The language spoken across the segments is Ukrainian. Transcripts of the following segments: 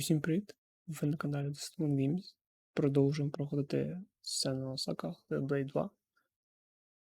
Усім привіт! Ви на каналі Desmond Games. Продовжуємо проходити сцену на Осака Blade 2.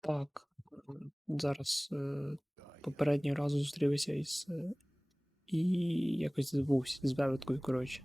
Так, е, зараз е, попереднього разу зустрівся із. е, і якось забувся з бевиткою, коротше.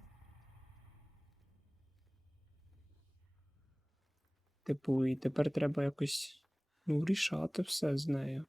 Типу, і тепер треба якось ну, рішати все з нею.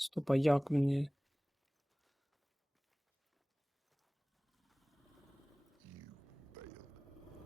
Стоп, а як мені.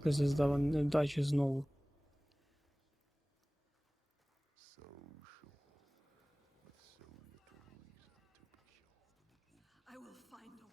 Ти невдачі знову.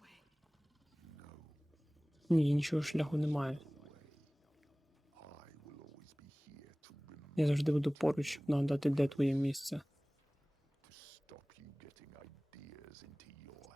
Way. No, Ні, іншого шляху немає. Я завжди буду поруч, щоб нагадати, де твоє місце.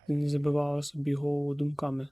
Не забивала собі голову думками.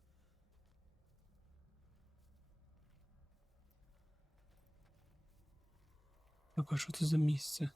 Так, а що це за місце?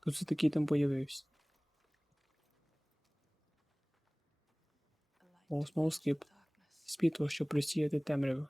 Тут все таки там появився. О, to знову quench the скіп. darkness. Світло, щоб просіяти темряву.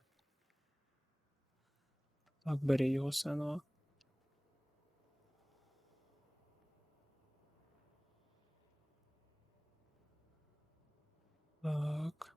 Так, бери його сенова. Так.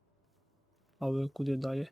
Але куди далі?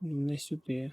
Не сюди.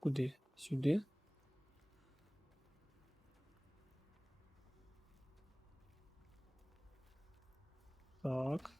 Куди? Сюди? Так.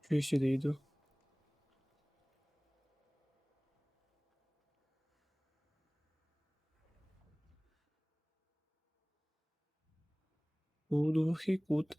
Що я сюди йду? У глухий кут.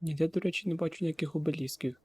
Ніде, до речі, не бачу ніяких обелісків.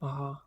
Ага.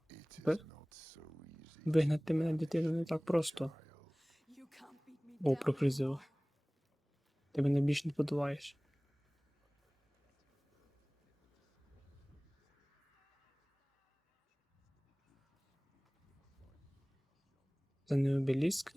Вигнати мене дитину не так просто. О, anymore. Ти мене більш не подолаєш. Це не обеліск?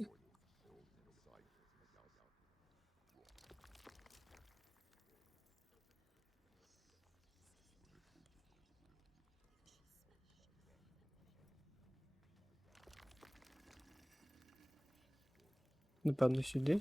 Напевно, сюди.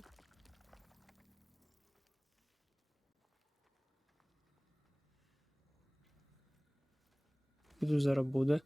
Тут зараз буде.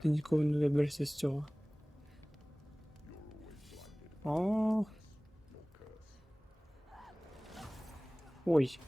Ти ніколи не виберешся з цього. О. Ой.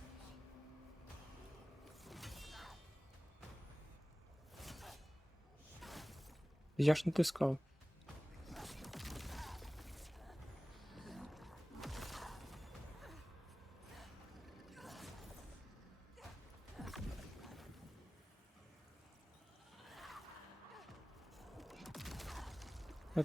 Я ж натискав.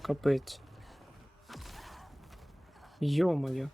А капець. Йо-моє.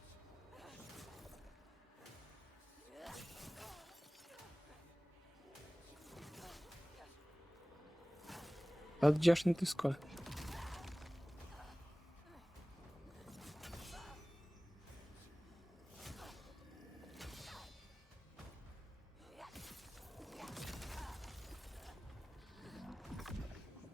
А я ж натискаю.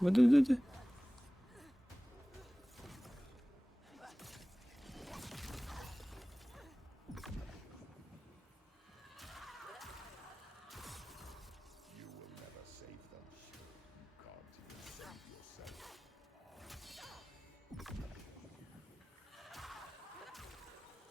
Води, води.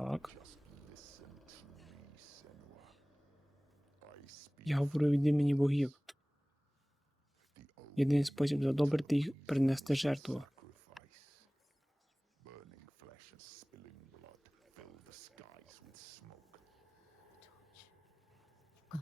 Так. Я говорю від імені богів. Єдиний спосіб задобрити їх принести жертву.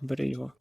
Бери його.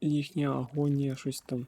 Їхня агонія щось там.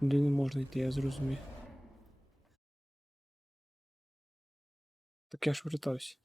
Туди не можна йти, я зрозумів. Так я ж вертався.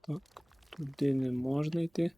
Так, туди не можна йти.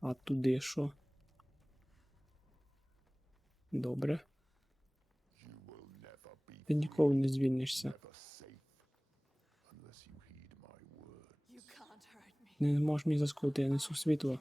А туди що? Добре. Ти ніколи не звільнишся. Не можеш мені заскути, я несу світло.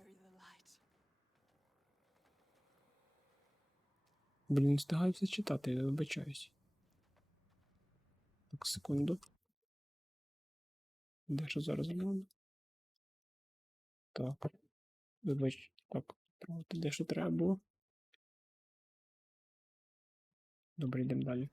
Блін, не встигаю все читати, я вибачаюсь. Так, секунду. Де що зараз гляну? Так. Вибач, так, де що треба було? Добре, йдемо далі.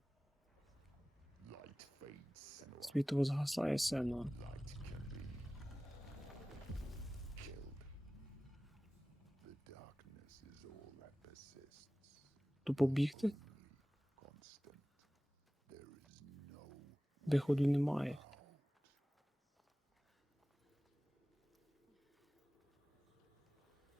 Бігти? Constant. There is no Виходу немає.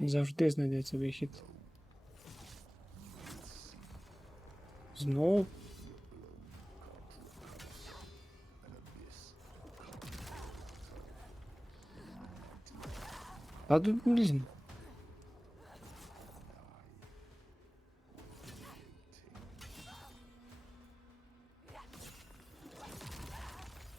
Завжди знайдеться вихід. Знов? Та тут, блін.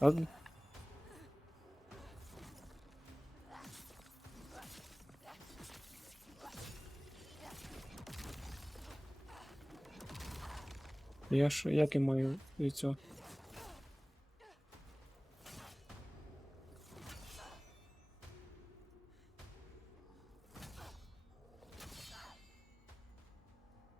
Ладно. Я ж як я маю від цього?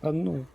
А ну.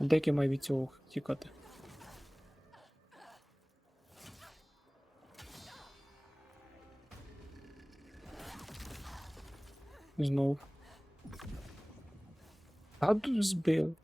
Де я маю від цього тікати? de novo. Tá dos Belo.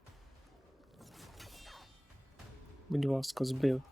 Bilhoscas Belo.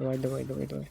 Is the only constant.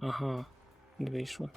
Ага, не вийшло.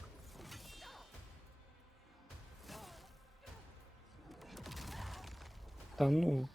Та ну.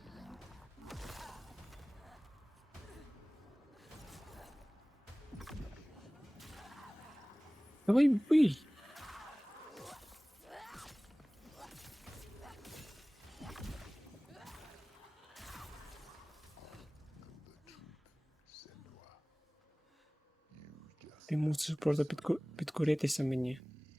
Ти мусиш просто підко... підкоритися мені.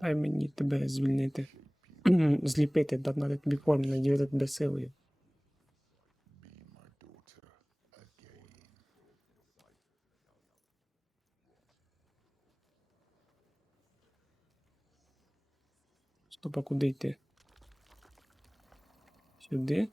Дай мені тебе звільнити. Зліпити, дати тобі форму, наділити тебе силою. Стоп, куди йти? Сюди?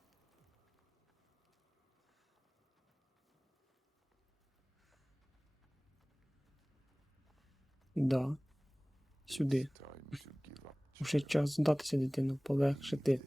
Да. Сюди. Уже час здатися, дитину, полегшити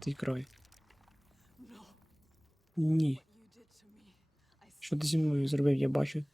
цей край. Ні. Що ти зі мною зробив, я бачу.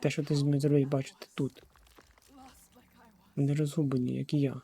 Те, що ти зі мною зробив, бачу ти тут. Вони розгублені, як і я.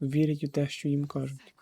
Вірять у те, що їм кажуть.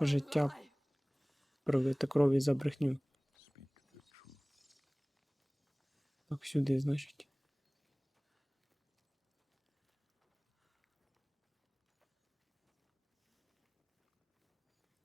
Життя. Пролити крові за брехню. Так сюди, значить.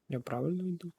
Я правильно йду?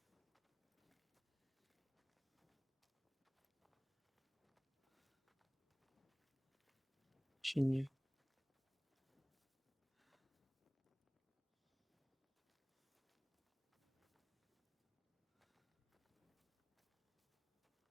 Чи ні?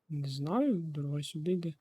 Не знаю, дорога сюди йде.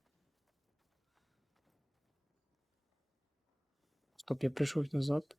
Стоп, я прийшов назад.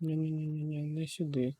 Ні-ні-ні-ні, не сюди.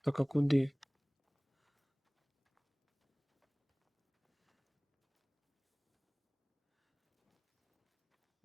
Так а куди?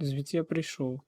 Звідси я прийшов.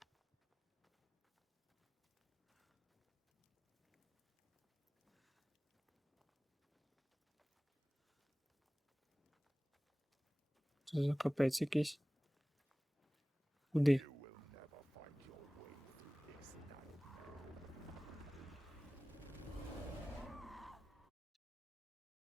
Це за капець якийсь. Куди?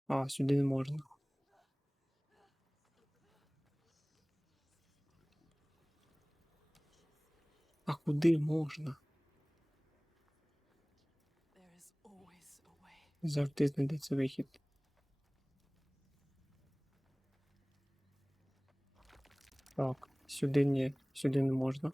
А, сюди не можна. А куди можна? Завжди знайдеться вихід. Так, сюди ні, сюди не можна.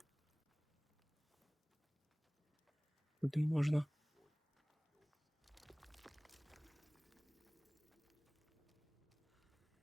Куди можна?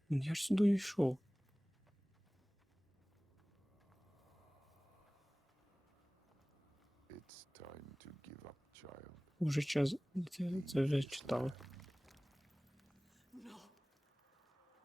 Ну, Я ж сюди йшов. Уже час. Це, це вже читав. No.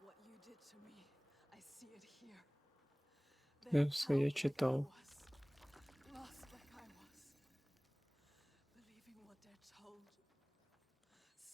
What you did to me, I see it here. Це They're все я out like I читав. was, Lost like I was. Believing what they're told.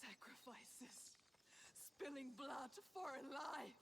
Sacrifices. Spilling blood for a lie.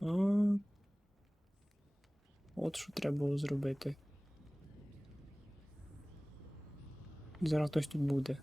А, от що треба було зробити. Зараз хтось тут буде.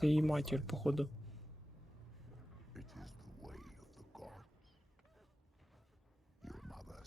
Це її матір, походу.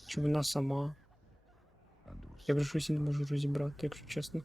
Чи вона сама? Я вже щось не можу розібрати, якщо чесно.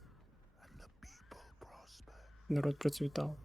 Народ процвітав.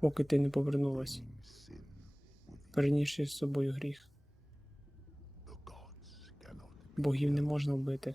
Поки ти не повернулась, перенісши з собою гріх. Богів не можна вбити.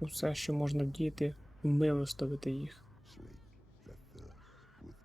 Усе, що можна вдіяти, вмилостивити їх.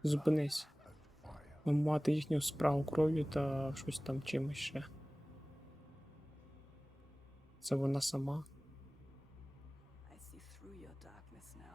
Зупинись. Мати їхню справу кров'ю та щось там чимось ще. Це вона сама.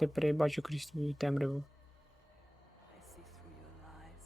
Тепер я бачу крізь твою темряву.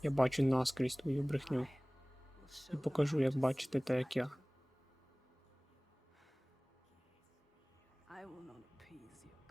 Я бачу нас крізь твою брехню. І покажу, як бачити те, як я.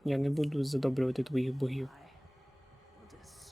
Я не буду задобрювати твоїх богів.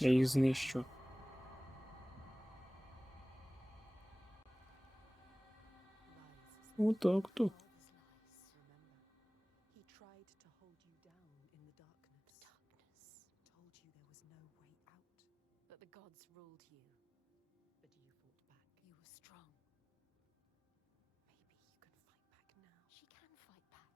Я їх знищу. Отак-то.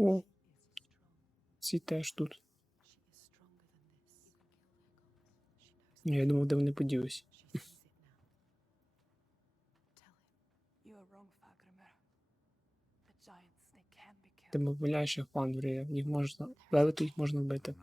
Gods. She knows Ні, Я думав, де вони поділись. Ти killed. помиляєш їх, можна. Левити їх можна вбити.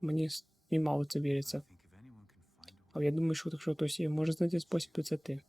Мені і мало це віриться. Але я думаю, що якщо хтось може знайти спосіб, то це ти.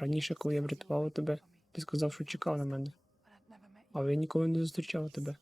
Раніше, коли я врятувала тебе, ти сказав, що чекав на мене. Але я ніколи не зустрічав тебе.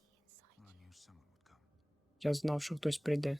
Я знав, що хтось прийде,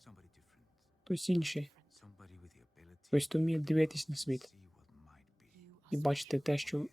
хтось інший, хтось хто вміє дивитись на світ і бачити те, що,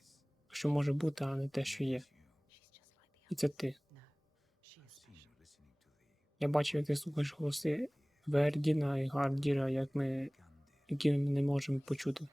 що може бути, а не те, що є. І це ти. Я бачив, як ти слухаєш голоси Вердіна і Гардіра, як ми, які ми не можемо почути.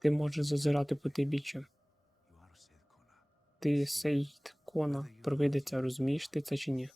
Ти можеш зазирати по Kona. Ти Сейд Кона, провидиця, розумієш ти це чи ні?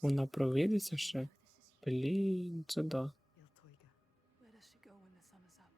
Вона провидиця ще? Блін, це да.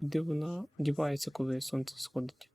Де вона одівається, коли сонце сходить?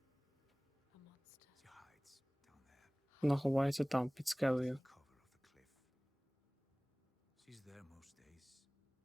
Вона ховається там, під скелею.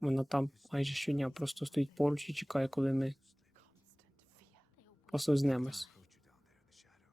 Вона там майже щодня просто стоїть поруч і чекає, коли ми послизнемось.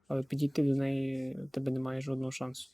Але підійти до неї у тебе немає жодного шансу.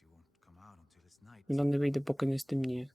Вона не вийде, поки не стемніє.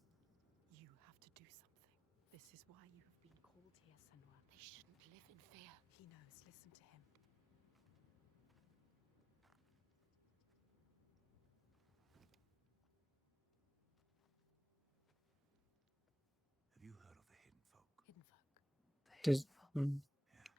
Ти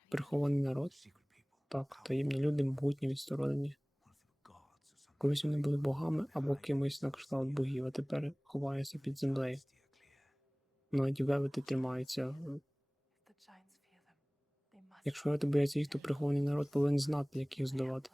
прихований народ. Так, таємні люди, могутні, відсторонені. Колись вони були богами або кимось на кшталт богів, а тепер ховаються під землею. Навіть велети тримаються. Якщо велети бояться їх, то прихований народ повинен знати, як їх здолати.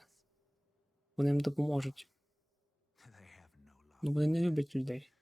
Вони їм допоможуть. Ну вони не люблять людей.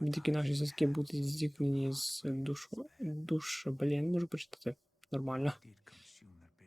Whatever наші зв'язки будуть зіткнені з душу. Душ, блін, можу прочитати нормально.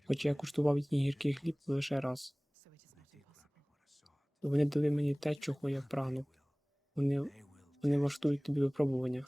Хоча я куштував їхній гіркий хліб лише раз. Вони дали мені те, чого я прагнув. Вони, вони влаштують тобі випробування.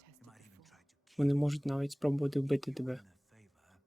Вони можуть навіть спробувати вбити тебе.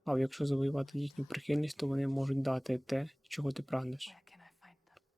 А якщо завоювати їхню прихильність, то вони можуть дати те, чого ти прагнеш.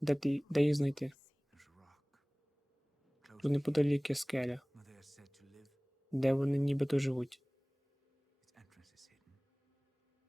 Де ти де їх знайти? Here, неподалік є скеля, де вони нібито живуть.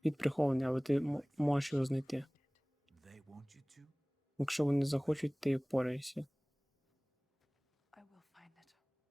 Від прихований, але ти можеш його знайти. Якщо вони захочуть, ти впораєшся.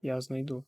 Я знайду.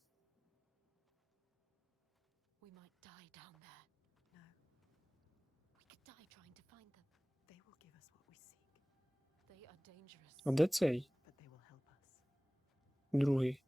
А де цей другий?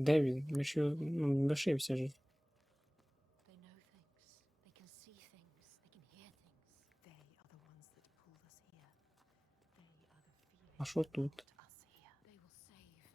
Де він? Ми ще ну, лишився ж. А що тут?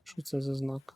Що це за знак?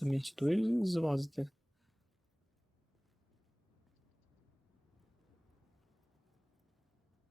death. They will show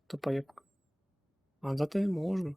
Топа як. А дати можу.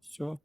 Все.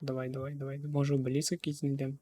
Давай, давай, давай. Може обеліск якийсь знайдемо.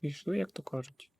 Пішли, як то кажуть.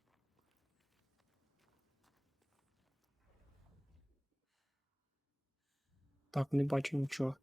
Так, не бачу нічого.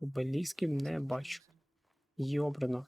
Обелісків не бачу. Її обрано.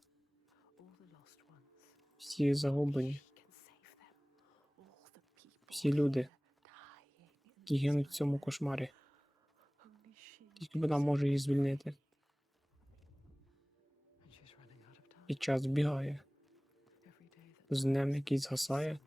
Всі загублені. Всі люди, які гинуть в цьому кошмарі. Тільки вона може її звільнити. І час that З днем, який згасає,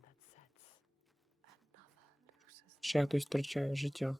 ще хтось втрачає життя.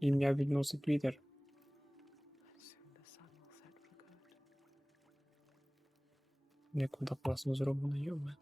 Ім'я відносить вітер. Нікуди класно зроблено, йоме.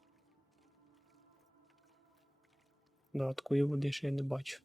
Да, такої води ще я не бачу.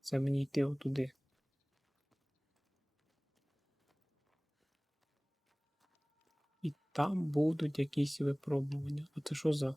Це мені йти отуди. І там будуть якісь випробування. А це що за?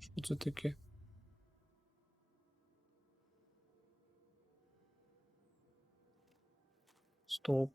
Що це таке? Стоп.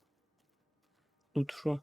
Тут що?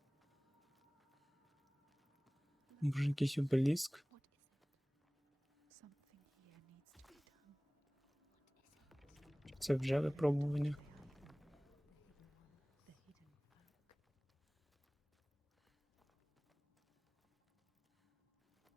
Може якийсь обеліск? Це вже випробування.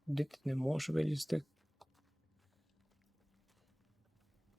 Куди ти не можеш вилізти?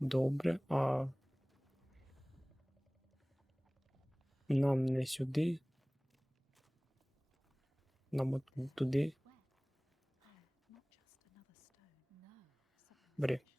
Добре, а нам не сюди. Нам от туди. Where?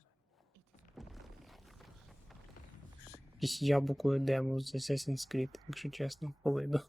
Якісь яблукою демо з Assassin's Creed, якщо чесно, повиду.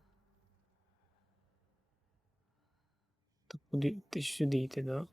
Так куди ти сюди йти, да?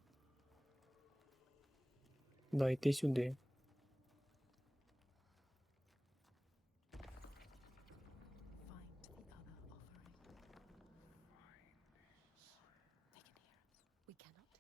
Да, йти сюди.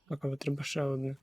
Так, але треба ще одне.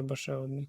Треба ще одне.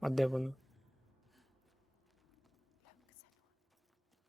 А де воно? Look, said one.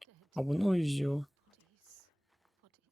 Dead А воно ось його. bodies. Bodies.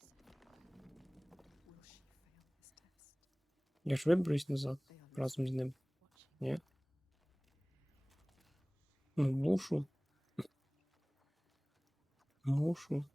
Will she fail this test? Я ж виберусь назад They are разом з ним. watching. Ні? Ну, мушу. Мушу.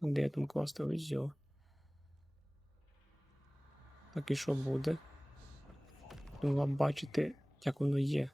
Де я там класти ось його? Так і що буде? Ну, вам бачити, як воно є.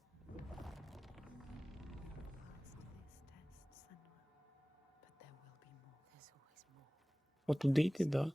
Отуди йти, да?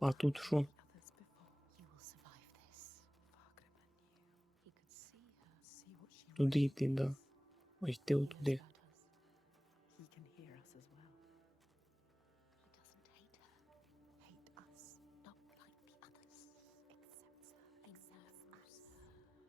А тут що? Туди йти, да. Ось He отуди.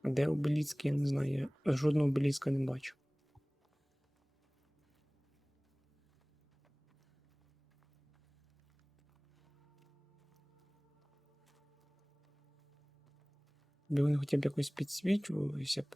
Де обеліски, я не знаю. Я жодного обеліска не бачу. Би вони хоча б якось підсвічувалися б.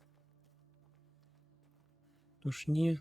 Тож ні.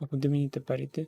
А куди мені тепер йти?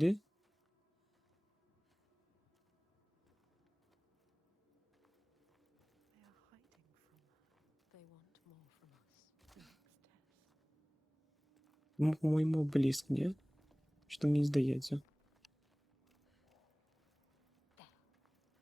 test. Ну, по-моєму, обеліск, ні? Що мені здається?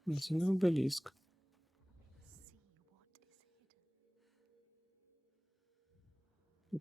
Ну, Це не обеліск.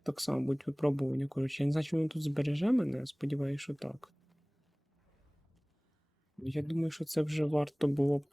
Так само будуть випробування. Коротше, я не знаю, чи воно тут збереже мене. Сподіваюся, що так. Я думаю, що це вже варто було б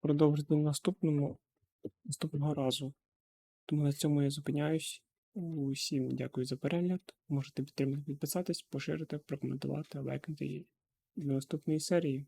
продовжити наступному наступного разу. Тому на цьому я зупиняюсь. Усім дякую за перегляд. Можете підтримати, підписатись, поширити, прокоментувати, лайкнути і до наступної серії.